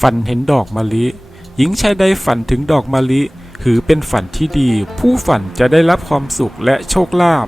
ฝันเห็นดอกมะลิ หญิงชายใดฝันถึงดอกมะลิ ถือเป็นฝันที่ดี ผู้ฝันจะได้รับความสุขและโชคลาภ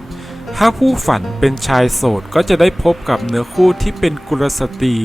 ถ้าผู้ฝันเป็นชายโสดก็จะได้พบกับเนื้อคู่ที่เป็นกุลสตรี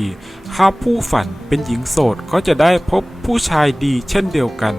ถ้าผู้ฝันเป็นหญิงโสดก็จะได้พบผู้ชายดีเช่นเดียวกัน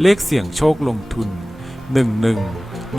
เลขเสี่ยงโชคลงทุน 11 12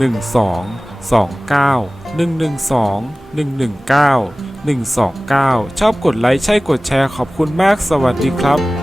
29 112 119 129 ชอบกดไลค์ใช่กดแชร์ขอบคุณมากสวัสดีครับ